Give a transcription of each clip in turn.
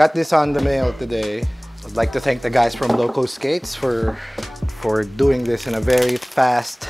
got this on the mail today. I'd like to thank the guys from Loco Skates for for doing this in a very fast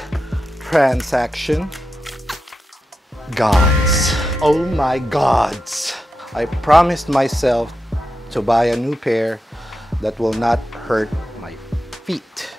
transaction. Gawds. Oh my gods. I promised myself to buy a new pair that will not hurt my feet.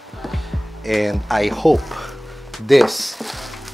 And I hope this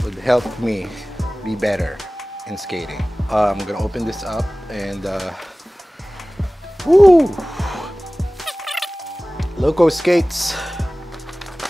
would help me be better in skating. Uh, I'm gonna open this up and uh, woo! Loco Skates.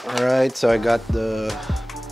All right, so I got the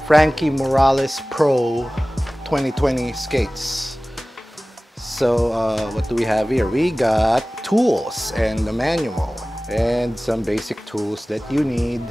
Franky Morales Pro 2020 skates. So uh, what do we have here? We got tools and the manual and some basic tools that you need.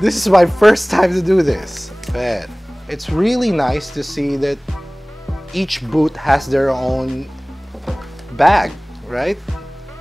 This is my first time to do this. Man, it's really nice to see that each boot has their own bag, right?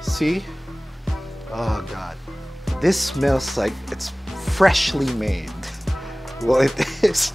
See? Oh God. This smells like it's freshly made. Well, it is.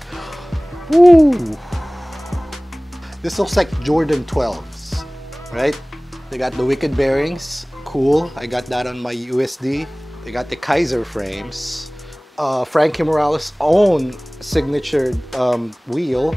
Woo! This looks like Jordan 12s, right? They got the Wicked bearings, cool. I got that on my USD. They got the Kaiser frames. Uh, Franky Morales' own signature um, wheel.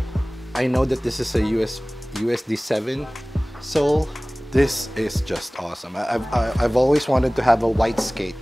I know that this is a US, USD 7 sole. This is just awesome. I, I've, I've always wanted to have a white skate.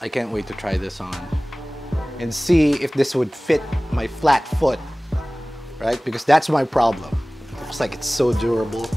I can't wait to try this on and see if this would fit my flat foot, right? Because that's my problem. Looks like it's so durable.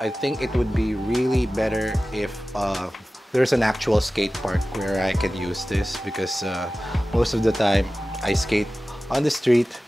I think it would be really better if uh, there's an actual skate park where I can use this because uh, most of the time I skate on the street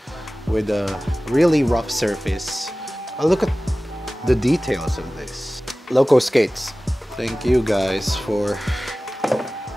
with a really rough surface. Oh, look at the details of this. Loco Skates. Thank you guys for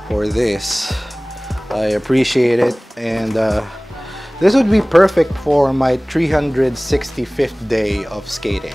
for this. I appreciate it and uh, this would be perfect for my 365th day of skating.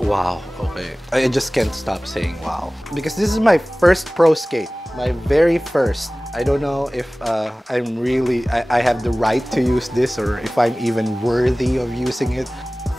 Wow, okay. I just can't stop saying wow. Because this is my first pro skate, my very first. I don't know if uh, I'm really, I, I have the right to use this or if I'm even worthy of using it.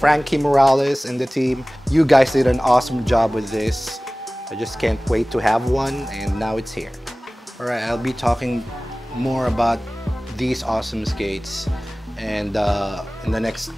Franky Morales and the team, you guys did an awesome job with this. I just can't wait to have one and now it's here. All right, I'll be talking more about these awesome skates and uh, in the next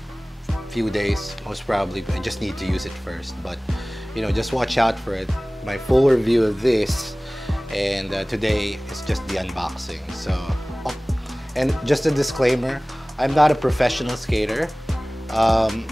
few days most probably I just need to use it first but you know just watch out for it my full review of this and uh, today is just the unboxing so oh, and just a disclaimer I'm not a professional skater um,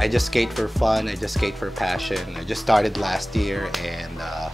I just skate for fun I just skate for passion. I just started last year and uh,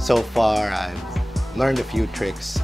so far I've learned a few tricks.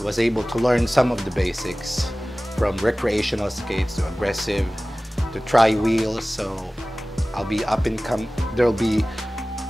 Was able to learn some of the basics from recreational skates to aggressive to tri wheels. So I'll be up and come there'll be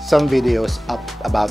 some videos up about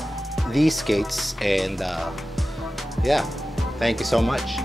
these skates and uh, yeah thank you so much